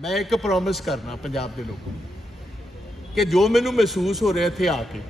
ਮੈਂ ਇੱਕ ਪ੍ਰੋਮਿਸ ਕਰਨਾ ਪੰਜਾਬ ਦੇ ਲੋਕਾਂ ਨੂੰ ਕਿ ਜੋ ਮੈਨੂੰ ਮਹਿਸੂਸ ਹੋ ਰਿਹਾ ਇੱਥੇ ਆ ਕੇ,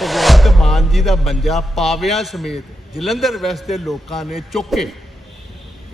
ਭਗਵੰਤ ਮਾਨ ਜੀ ਦਾ ਬੰਜਾ ਪਾਵਿਆਂ ਸਮੇਤ ਜਲੰਧਰ ਵੈਸਟ ਦੇ ਲੋਕਾਂ ਨੇ ਚੁੱਕ ਕੇ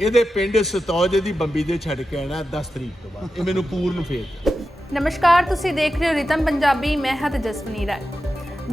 ਇਹਦੇ ਪਿੰਡ ਸਤੌਜ ਦੀ ਬੰਬੀ ਦੇ ਛੱਡ ਕੇ ਆਣਾ 10 ਤਰੀਕ ਤੋਂ ਬਾਅਦ। ਇਹ ਮੈਨੂੰ ਪੂਰਨ ਫੇਰ। ਨਮਸਕਾਰ, ਤੁਸੀਂ ਦੇਖ ਰਹੇ ਹੋ ਰਿਤਮ ਪੰਜਾਬੀ, ਮੈਂ ਹਾਂ ਤੇਜਸਵਨੀ ਰਾਏ।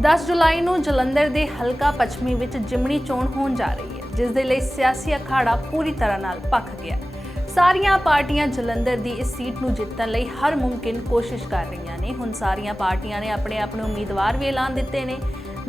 10 ਜੁਲਾਈ ਨੂੰ ਜਲੰਧਰ ਦੇ ਹਲਕਾ ਪੱਛਮੀ ਵਿੱਚ ਜਿਮਣੀ ਚੋਣ ਹੋਣ ਜਾ ਰਹੀ ਹੈ, ਜਿਸ ਦੇ ਲਈ ਸਿਆਸੀ ਅਖਾੜਾ ਪੂਰੀ ਤਰ੍ਹਾਂ ਨਾਲ ਪੱਕ ਗਿਆ। ਹੈ। ਸਾਰੀਆਂ ਪਾਰਟੀਆਂ ਜਲੰਧਰ ਦੀ ਇਸ ਸੀਟ ਨੂੰ ਜਿੱਤਣ ਲਈ ਹਰ ਮੁਮਕਿਨ ਕੋਸ਼ਿਸ਼ ਕਰ ਰਹੀਆਂ ਨੇ। ਹੁਣ ਸਾਰੀਆਂ ਪਾਰਟੀਆਂ ਨੇ ਆਪਣੇ ਆਪਣੇ ਉਮੀਦਵਾਰ ਵੀ ਐਲਾਨ ਦਿੱਤੇ ਨੇ।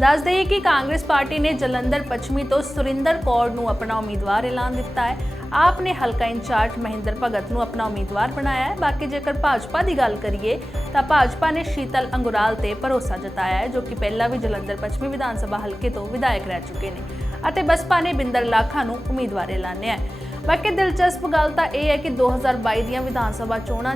ਦੱਸ ਦਈਏ ਕਿ ਕਾਂਗਰਸ ਪਾਰਟੀ ਨੇ ਜਲੰਧਰ, ਪੱਛਮੀ ਤੋਂ ਸੁਰਿੰਦਰ ਕੌਰ ਨੂੰ ਆਪਣਾ ਉਮੀਦਵਾਰ ਐਲਾਨ ਦਿੱਤਾ ਹੈ। ਆਪ ਨੇ ਹਲਕਾ ਇੰਚਾਰਜ ਮਹਿੰਦਰ ਭਗਤ ਨੂੰ ਆਪਣਾ ਉਮੀਦਵਾਰ ਬਣਾਇਆ ਹੈ। ਬਾਕੀ ਜੇਕਰ ਭਾਜਪਾ ਦੀ ਗੱਲ ਕਰੀਏ, ਤਾਂ ਭਾਜਪਾ ਨੇ ਸ਼ੀਤਲ ਅੰਗੁਰਾਲ ਤੇ ਭਰੋਸਾ ਜਤਾਇਆ ਹੈ, ਜੋ ਕਿ ਪਹਿਲਾਂ ਵੀ ਜਲੰਧਰ, ਪੱਛਮੀ ਵਿਧਾਨ ਸਭਾ ਹਲਕੇ ਤੋਂ ਵਿਧਾਇਕ ਰਹਿ ਚੁੱਕੇ ਨੇ। ਅਤੇ ਬਸਪਾ ਨੇ ਬਿੰਦਰ ਲਾਖਾ ਨੂੰ ਉਮੀਦਵਾਰ ਐਲਾਨਿਆ ਹੈ। ਬਾਕੀ ਦਿਲਚਸਪ ਗੱਲ ਤਾਂ ਇਹ ਹੈ ਕਿ 2022 ਦੀਆਂ ਵਿਧਾਨ ਸਭਾ ਚੋਣਾਂ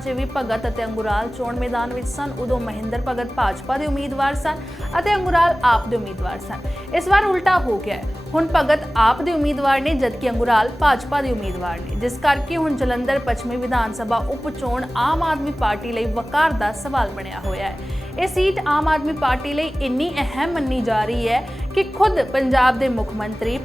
'ਚ ਵੀ ਭਗਤ ਅਤੇ ਅੰਗੁਰਾਲ ਚੋਣ ਮੈਦਾਨ ਵਿੱਚ ਸਨ। ਉਦੋਂ ਮਹਿੰਦਰ ਭਗਤ ਭਾਜਪਾ ਦੇ ਉਮੀਦਵਾਰ ਸਨ ਅਤੇ ਅੰਗੁਰਾਲ ਆਪ ਦੇ ਉਮੀਦਵਾਰ ਸਨ। ਇਸ ਵਾਰ ਉਲਟਾ ਹੋ ਗਿਆ ਹੈ। ਹੁਣ ਭਗਤ ਆਪ ਦੇ ਉਮੀਦਵਾਰ ਨੇ, ਜਦਕਿ ਅੰਗੁਰਾਲ ਭਾਜਪਾ ਦੇ ਉਮੀਦਵਾਰ ਨੇ। ਜਿਸ ਕਰਕੇ ਹੁਣ ਜਲੰਧਰ ਪੱਛਮੀ ਵਿਧਾਨ ਸਭਾ ਉਪ ਚੋਣ ਆਮ ਆਦਮੀ ਪਾਰਟੀ ਲਈ ਵਕਾਰ ਦਾ ਸਵਾਲ ਬਣਿਆ ਹੋਇਆ ਹੈ। ਇਹ ਸੀਟ ਆਮ ਆਦਮੀ ਪਾਰਟੀ ਲਈ ਇੰਨੀ ਅਹਿਮ ਮੰਨੀ ਜਾ ਰਹੀ ਹੈ ਕਿ ਖੁਦ ਪੰਜਾਬ ਦੇ ਮੁੱਖ ਮੰਤਰੀ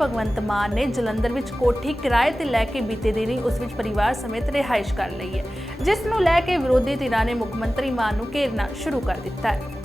ਭਗਵੰਤ ਮਾਨ ਨੇ ਜਲੰਧਰ ਵਿੱਚ ਕੋਠੀ ਕਿਰਾਏ ਤੇ ਲੈ ਕੇ ਬੀਤੇ ਦਿਨੀ ਉਸ ਵਿੱਚ ਪਰਿਵਾਰ ਸਮੇਤ ਰਿਹਾਇਸ਼ ਕਰ ਲਈ ਹੈ। ਜਿਸ ਨੂੰ ਲੈ ਕੇ ਵਿਰੋਧੀ ਧਿਰਾਂ ਨੇ ਮੁੱਖ ਮੰਤਰੀ ਮਾਨ ਨੂੰ ਘੇਰਨਾ ਸ਼ੁਰੂ ਕਰ ਦਿੱਤਾ ਹੈ।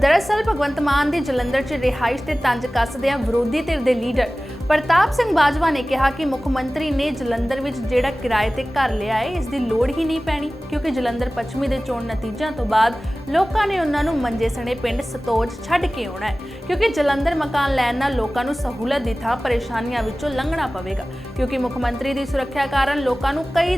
ਦਰਅਸਲ ਭਗਵੰਤ ਮਾਨ ਦੀ ਜਲੰਧਰ 'ਚ ਰਿਹਾਇਸ਼ ਤੇ ਤੰਜ ਕੱਸਦਿਆਂ ਵਿਰੋਧੀ ਧਿਰ ਦੇ ਲੀਡਰ ਪ੍ਰਤਾਪ ਸਿੰਘ ਬਾਜਵਾ ਨੇ ਕਿਹਾ ਕਿ ਮੁੱਖ ਮੰਤਰੀ ਨੇ ਜਲੰਧਰ ਵਿੱਚ ਜਿਹੜਾ ਕਿਰਾਏ ਤੇ ਘਰ ਲਿਆ ਹੈ, ਇਸ ਦੀ ਲੋੜ ਹੀ ਨਹੀਂ ਪੈਣੀ, ਕਿਉਂਕਿ ਜਲੰਧਰ ਪੱਛਮੀ ਦੇ ਚੋਣ ਨਤੀਜਿਆਂ ਤੋਂ ਬਾਅਦ ਲੋਕਾਂ ਨੇ ਉਹਨਾਂ ਨੂੰ ਮੰਜੇ ਸਣੇ ਪਿੰਡ ਸਤੋਜ ਛੱਡ ਕੇ ਆਉਣਾ ਹੈ, ਕਿਉਂਕਿ ਜਲੰਧਰ ਮਕਾਨ ਲੈਣ ਨਾਲ ਲੋਕਾਂ ਨੂੰ ਸਹੂਲਤ ਦੀ ਥਾਂ ਪਰੇਸ਼ਾਨੀਆਂ ਵਿੱਚੋਂ ਲੰਘਣਾ ਪਵੇਗਾ, ਕਿਉਂਕਿ ਮੁੱਖ ਮੰਤਰੀ ਦੀ ਸੁਰੱਖਿਆ ਕਾਰਨ ਲੋਕਾਂ ਨੂੰ ਕਈ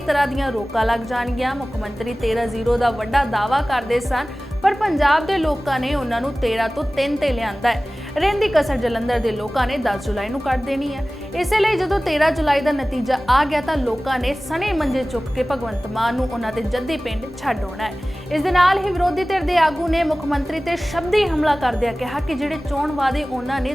ਤਰ੍ਹਾਂ ਦੀਆਂ ਰੋਕਾਂ ਲੱਗ ਜਾਣਗੀਆਂ, ਮੁੱਖ ਮੰਤਰੀ 13-0 ਦਾ ਵੱਡਾ ਦਾਅਵਾ ਕਰਦੇ ਸਨ ਪਰ ਪੰਜਾਬ ਦੇ ਲੋਕਾਂ ਨੇ ਉਹਨਾਂ ਨੂੰ 13 ਤੋਂ 3 ਤੇ ਲਿਆਂਦਾ ਹੈ। ਰਹਿੰਦੀ ਕਸਰ ਜਲੰਧਰ ਦੇ ਲੋਕਾਂ ਨੇ 10 ਜੁਲਾਈ ਨੂੰ ਕੱਢ ਦੇਣੀ ਹੈ। ਇਸੇ ਲਈ ਜਦੋਂ 13 ਜੁਲਾਈ ਦਾ ਨਤੀਜਾ ਆ ਗਿਆ ਤਾਂ ਲੋਕਾਂ ਨੇ ਸਣੇ ਮੰਜੇ ਚੁੱਕ ਕੇ ਭਗਵੰਤ ਮਾਨ ਨੂੰ ਉਹਨਾਂ ਦੇ ਜੱਦੀ ਪਿੰਡ ਛੱਡ ਆਉਣਾ ਹੈ। ਇਸ ਦੇ ਨਾਲ ਹੀ ਵਿਰੋਧੀ ਧਿਰ ਦੇ ਆਗੂ ਨੇ ਮੁੱਖ ਮੰਤਰੀ ਤੇ ਸ਼ਬਦੀ ਹਮਲਾ ਕਰਦਿਆਂ ਕਿਹਾ ਕਿ ਜਿਹੜੇ ਚੋਣ ਵਾਅਦੇ ਉਹਨਾਂ ਨੇ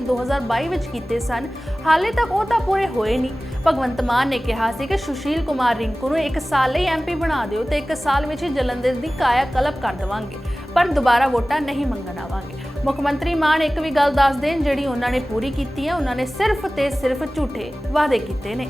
2022 ਵਿੱਚ ਕੀਤੇ ਸਨ, ਹਾਲੇ ਤੱਕ ਉਹ ਤਾਂ ਪੂਰੇ ਹੋਏ ਨਹੀਂ। ਭਗਵੰਤ ਮਾਨ ਨੇ ਕਿਹਾ ਸੀ ਕਿ ਸੁਸ਼ੀਲ ਕੁਮਾਰ ਰਿੰਕੂ ਨੂੰ ਇੱਕ ਸਾਲ ਲਈ ਐਮਪੀ ਬਣਾ ਦਿਓ ਤੇ ਇੱਕ ਸਾਲ ਵਿੱਚ ਹੀ ਜਲੰਧਰ ਦੀ ਕਾਇਆ ਕਲਪ ਕਰ ਦੇਵਾਂਗੇ, ਪਰ ਦੁਬਾਰਾ ਵੋਟਾਂ ਨਹੀਂ ਮੰਗਣ ਆਵਾਂਗੇ। ਮੁੱਖ ਮੰਤਰੀ ਮਾਨ ਇੱਕ ਵੀ ਗੱਲ ਦਾ ਦੱਸ ਦੇਣ ਜਿਹੜੀ ਉਹਨਾਂ ਨੇ ਪੂਰੀ ਕੀਤੀ ਹੈ, ਉਹਨਾਂ ਨੇ ਸਿਰਫ ਤੇ ਸਿਰਫ ਝੂਠੇ ਵਾਅਦੇ ਕੀਤੇ ਨੇ।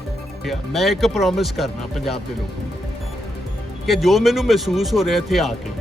ਮੈਂ ਇੱਕ ਪ੍ਰੋਮਿਸ ਕਰਨਾ ਪੰਜਾਬ ਦੇ ਲੋਕਾਂ ਨੂੰ ਕਿ ਜੋ ਮੈਨੂੰ ਮਹਿਸੂਸ ਹੋ ਰਿਹਾ ਇੱਥੇ ਆ ਕੇ,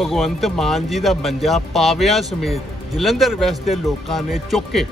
ਭਗਵੰਤ ਮਾਨ ਜੀ ਦਾ ਬੰਜਾ ਪਾਵਿਆਂ ਸਮੇਤ ਜਲੰਧਰ ਵੈਸਟ ਦੇ ਲੋਕਾਂ ਨੇ ਚੁੱਕ ਕੇ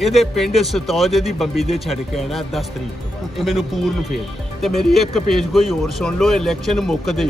ਇਹਦੇ ਪਿੰਡ ਸਤੌਜ ਦੀ ਬੰਬੀ ਦੇ ਛੱਡ ਕੇ ਆਣਾ 10 ਤਰੀਕ ਇਹ ਮੈਨੂੰ ਪੂਰਨ ਫੇਰ। ਤੇ ਮੇਰੀ ਇੱਕ ਪੇਸ਼ ਕੋਈ ਹੋਰ ਸੁਣ ਲਓ ਇਲੈਕਸ਼ਨ ਮੁੱਕਦੇ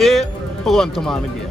ਇਹ ਭਗਵੰਤ ਮਾਨ ਗਿਆ।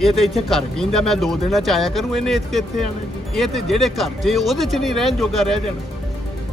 ਇਹ ਤੇ ਇੱਥੇ ਘਰ ਕਹਿੰਦਾ ਮੈਂ ਦੋ ਦਿਨਾਂ ਚ ਆਇਆ ਕਰੂੰ, ਇਹਨੇ ਇੱਥੇ ਇੱਥੇ ਆਣਾ ਜੀ। ਇਹ ਤੇ ਜਿਹੜੇ ਘਰ 'ਚ ਉਹਦੇ 'ਚ ਨਹੀਂ ਰਹਿਣ ਜੋਗਾ ਰਹਿ ਜਾਣਾ।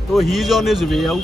ਤੋ he is on his way out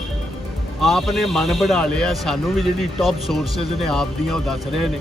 ਆਪ ਨੇ ਮਨ ਬਣਾ ਲਿਆ, ਸਾਨੂੰ ਵੀ ਜਿਹੜੀ ਟੌਪ ਸੋਰਸਸ ਨੇ ਆਪ ਦੀਆਂ, ਉਹ ਦੱਸ ਰਹੇ ਨੇ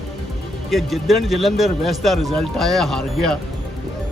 ਕਿ ਜਿੱਦਣ ਜਲੰਧਰ ਵੈਸਟ ਦਾ ਰਿਜ਼ਲਟ ਆਇਆ, ਹਾਰ ਗਿਆ,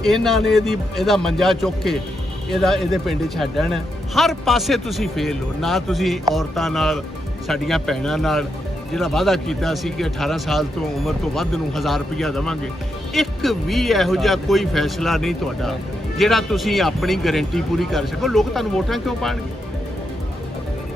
ਇਹਨਾਂ ਨੇ ਇਹਦੀ ਇਹਦਾ ਮੰਜਾ ਚੁੱਕ ਕੇ ਇਹਦਾ ਇਹਦੇ ਪਿੰਡ ਛੱਡਣਾ ਹਰ ਪਾਸੇ ਤੁਸੀਂ ਫੇਲ ਹੋ। ਨਾ ਤੁਸੀਂ ਔਰਤਾਂ ਨਾਲ, ਸਾਡੀਆਂ ਭੈਣਾਂ ਨਾਲ, ਜਿਹੜਾ ਵਾਅਦਾ ਕੀਤਾ ਸੀ ਕਿ 18 ਸਾਲ ਤੋਂ ਉਮਰ ਤੋਂ ਵੱਧ ਨੂੰ 1000 ਰੁਪਇਆ ਦੇਵਾਂਗੇ। ਇੱਕ ਵੀ ਇਹੋ ਜਿਹਾ ਕੋਈ ਫੈਸਲਾ ਨਹੀਂ ਤੁਹਾਡਾ ਜਿਹੜਾ ਤੁਸੀਂ ਆਪਣੀ ਗਾਰੰਟੀ ਪੂਰੀ ਕਰ ਸਕੋ। ਲੋਕ ਤੁਹਾਨੂੰ ਵੋਟਾਂ ਕਿਉਂ ਪਾਣਗੇ?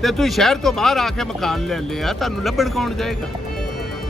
ਤੇ ਤੁਸੀਂ ਸ਼ਹਿਰ ਤੋਂ ਬਾਹਰ ਆ ਕੇ ਮਕਾਨ ਲੈ ਲਿਆ ਤੁਹਾਨੂੰ ਲੱਭਣ ਕੌਣ ਜਾਏਗਾ?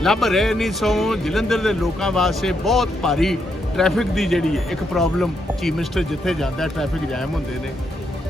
ਲੱਭ ਰਹੇ ਨਹੀਂ ਸੋ ਜਲੰਧਰ ਦੇ ਲੋਕਾਂ ਵਾਸਤੇ ਬਹੁਤ ਭਾਰੀ ਟ੍ਰੈਫਿਕ ਦੀ ਜਿਹੜੀ ਹੈ ਇੱਕ ਪ੍ਰੋਬਲਮ ਚੀਫ ਮਿਨਿਸਟਰ ਜਿੱਥੇ ਜਾਂਦਾ ਟ੍ਰੈਫਿਕ ਜਾਮ ਹੁੰਦੇ ਨੇ।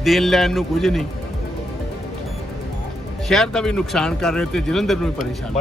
ਦੇਣ ਲੈਣ ਨੂੰ ਕੁਝ ਨਹੀਂ। ਸ਼ਹਿਰ ਦਾ ਵੀ ਨੁਕਸਾਨ ਕਰ ਰਹੇ ਤੇ ਜਲੰਧਰ ਨੂੰ ਵੀ ਪਰੇਸ਼ਾਨ।